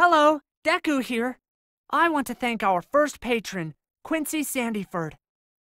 Hello, Deku here. I want to thank our first patron, Quincy Sandyford.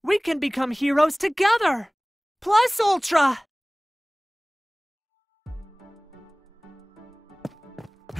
We can become heroes together! Plus Ultra!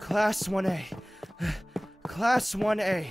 Class 1A. Class 1A.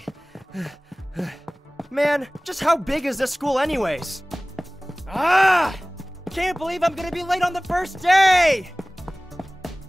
Man, just how big is this school, anyways? Ah! Can't believe I'm gonna be late on the first day!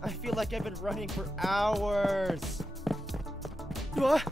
I feel like I've been running for hours. What?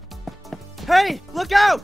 Hey, look out!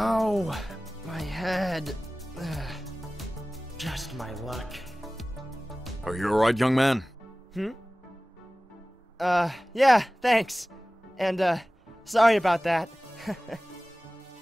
Oh, my head. Just my luck. Are you alright, young man? Hmm? Uh, yeah, thanks. And, uh, sorry about that.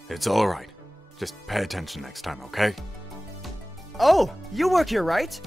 It's alright. Just pay attention next time, okay? oh, you work here, right?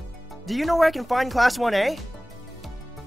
Do you know where I can find Class 1A?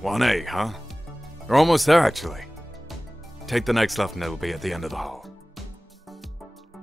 1A, huh? You're almost there, actually. Take the next left and it'll be at the end of the hall.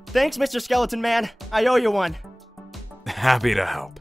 Thanks, Mr. Skeleton Man. I owe you one. Happy to help.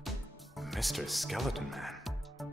Mr. Skeleton Man.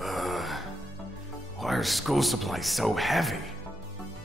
Ugh. Why are school supplies so heavy?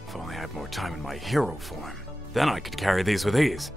If only I had more time in my hero form. Then I could carry these with ease.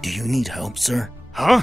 Do you need help, sir? Huh?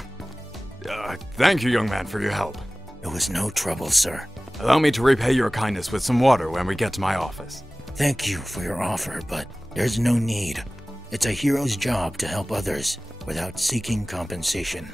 Uh, thank you, young man, for your help. It was no trouble, sir. Allow me to repay your kindness with some water when we get to my office. Thank you for your offer, but there's no need. It's a hero's job to help others without seeking compensation.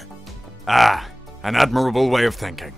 Ah, an admirable way of thinking.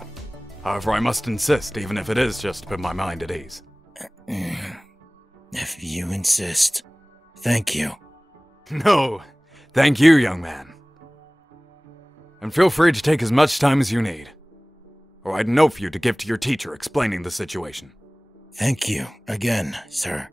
However, I must insist, even if it is just to put my mind at ease. If you insist. Thank you. No, thank you, young man. And feel free to take as much time as you need. Or I'd note for you to give to your teacher explaining the situation. Thank you again, sir.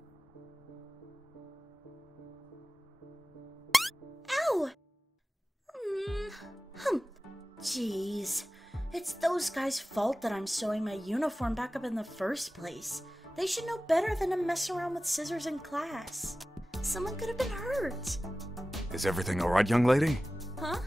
Ow! Mm, hum. Jeez. It's those guys' fault that I'm sewing my uniform back up in the first place. They should know better than to mess around with scissors in class. Someone could have been hurt. Is everything alright, young lady? Huh?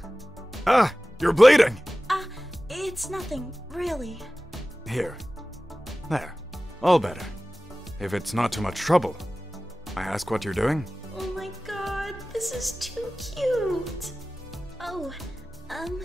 Ah, you're bleeding! Ah, it's nothing, really. Here. There. All better. If it's not too much trouble. I ask what you're doing? Oh my god, this is too cute. Oh, um,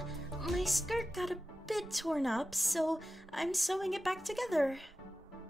my skirt got a bit torn up, so I'm sewing it back together.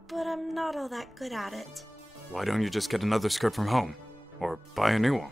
But I'm not all that good at it. Why don't you just get another skirt from home? Or buy a new one?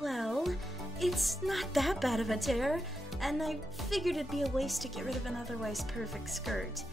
Well, it's not that bad of a tear, and I figured it'd be a waste to get rid of an otherwise perfect skirt.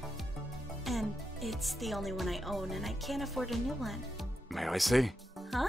And it's the only one I own, and I can't afford a new one. May I see? Huh?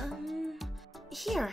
Um, here.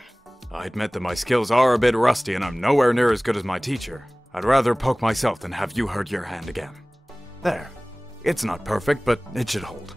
I admit that my skills are a bit rusty and I'm nowhere near as good as my teacher. I'd rather poke myself than have you hurt your hand again. There. It's not perfect, but it should hold.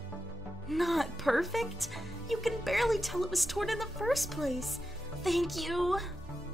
Not perfect? You can barely tell it was torn in the first place. Thank you.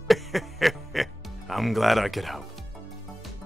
I'm glad I could help.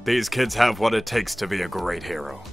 These kids have what it takes to be a great hero.